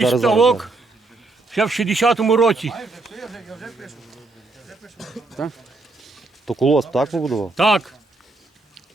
Зараз, ставок ще в 60-му році. То колосп так побудував? Так.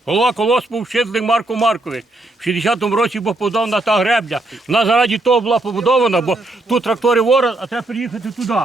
Голова колос був Щезлик Марко Маркович. В 60-му році був побудована та гребля. Вона заради того була побудована, бо тут трактори ворог, а треба приїхати туди.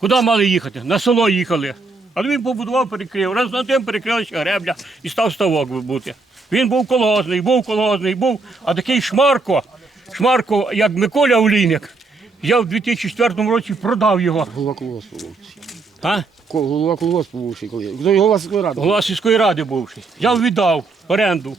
Куди мали їхати? На село їхали. Але він побудував, перекрив. Раз на тим перекрилася гребля і став ставок бути. Він був колгозний, був колгозний, був, а такий шмарко, шмарко, як Миколя Олійник. Я в 2004 році продав його. Голова колгоспу був. А? Голова колгоспу бувший. коли- Голова сільської ради. Голова сільської ради бувший. Взяв віддав оренду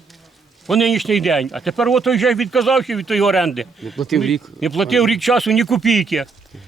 по нинішній день. А тепер от той вже відказався від тої оренди. Не платив рік. Не платив рік часу ні копійки.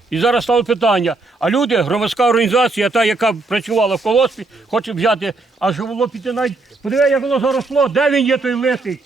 І зараз стало питання. А люди, громадська організація, та, яка працювала в колоспі, хоче взяти, аж було піти навіть. Подиви, як воно заросло, де він є той лисий.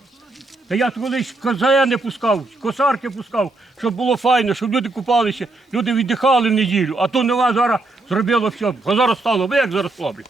Та я колись козая пускав, косарки пускав, щоб було файно, щоб люди купалися, люди віддихали в неділю, а то нова зараз зробило все. Зараз стало, ви як заросло, блядь.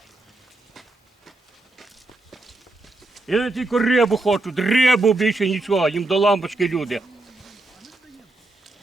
І не тільки рибу хочуть, рибу більше нічого, їм до лампочки люди.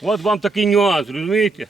От вам такий нюанс, розумієте?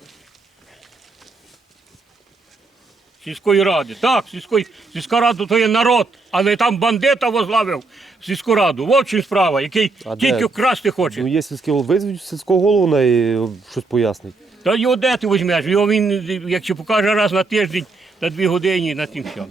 Сільської ради. Так, сільської, сільська рада то є народ, але там бандита возглавив сільську раду. В чим справа, який А де? тільки вкрасти хоче. Ну є сільський голова. Визвіть сільського голову на і щось пояснить. Та його де ти візьмеш? Його він, якщо покаже раз на тиждень, на дві години, на тим всьому.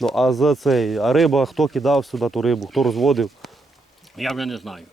Ну а за цей, а риба, хто кидав сюди ту рибу, хто розводив? Я вже не знаю.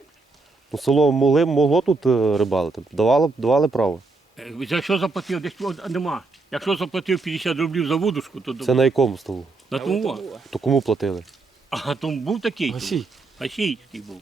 Ну село могли, могло тут е, рибалити. Давали, давали право. Е, За що заплатив? Десь о, нема. Якщо заплатив 50 рублів за водушку, то Це на якому столу? на тому. То кому платили? А там був такий. Гасій. Гасійський був.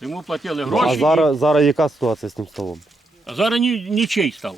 Йому платили Ну, гроші. а зараз, зараз яка ситуація з тим столом? А зараз ні, нічий став.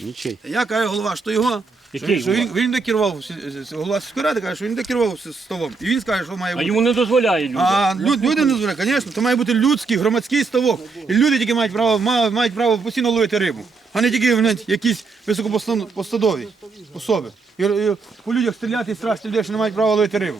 Нічий. Я кажу, голова, що його. Який що він, він не керував, сі- сі- голова сільської ради каже, що він не керував столом. І він скаже, що має А бути. йому не дозволяє люди. А люд, люди не дозволяють, звісно, то має бути людський, громадський ставок. І люди тільки мають право, ма- мають право постійно ловити рибу, а не тільки знаєте, якісь високопосадові особи. І, і по людях стріляти і страшно людей, що не мають права ловити рибу.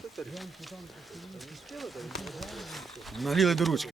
Нагліли до ручки.